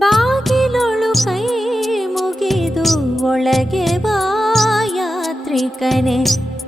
ಬಾಗಿಲೊಳು ಕೈ ಮುಗಿದು ಒಳಗೆ ಬಾ ಯಾತ್ರಿಕನೆ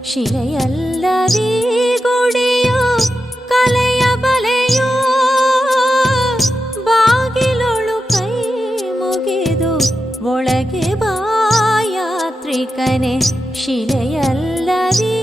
ಶಿಲೆಯಲ್ಲವೀ ಗುಡಿಯೋ ಕಲೆಯ ಬಲೆಯೋ ಬಾಗಿಲೊಳು ಕೈ ಮುಗಿದು ಒಳಗೆ ಬಾ ಯಾತ್ರಿಕನೆ ಶಿಲೆಯಲ್ಲವೀ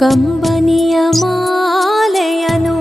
ಕಂಬನಿಯ ಮಾಲೆಯನು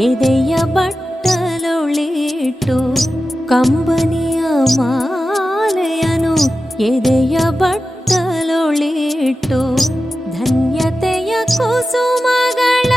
ಎದೆಯ ಬಟ್ಟಲೊಳಿಟ್ಟು ಕಂಬನಿಯ ಮಾಲೆಯನು ಎದೆಯ ಬಟ್ಟಲೊಳಿಟ್ಟು ಧನ್ಯತೆಯ ಕುಸುಮಗಳ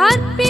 ಅರ್ಪಿಸಿಲ್ಲಿ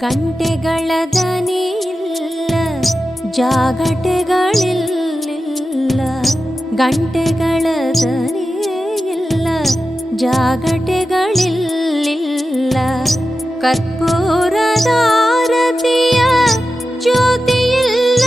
ಗಂಟೆಗಳ ದನಿ ಇಲ್ಲ ಜಾಗಟೆಗಳಿಲ್ಲ ಗಂಟೆಗಳ ದನಿ ಇಲ್ಲ ಜಾಗಟೆಗಳಿಲ್ಲ ಕರ್ಪೂರದಾರತಿಯ ಜ್ಯೋತಿಯಿಲ್ಲ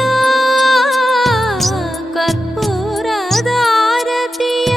ಕರ್ಪೂರದಾರತಿಯ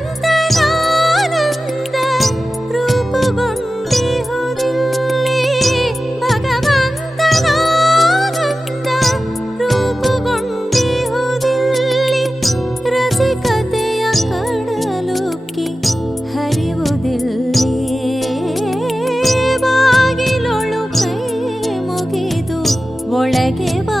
ಒಳಗೆ ಬಾ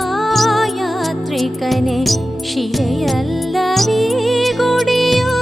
ಯಾತ್ರಿಕನೆ ಶಿಲೆಯಲ್ಲವೀ ಗುಡಿಯೋ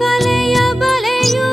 ಕಲೆಯ ಬಲೆಯೋ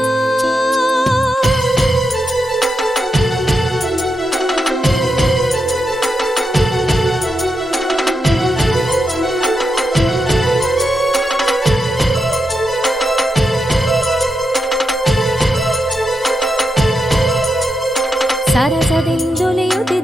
ಸರಸದೆಂದುಲಿಯುತ್ತಿದ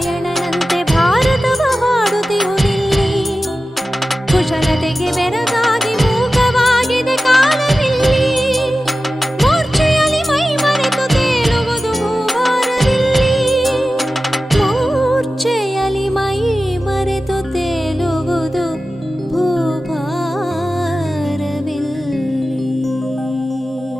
ಸರಸದಿಂದುಲಿಯುತ್ತಿದ ಶಿಲೆಯು ರಾಮಾಯಣವಲ್ಲಿ ಬಾದರಾಯಣ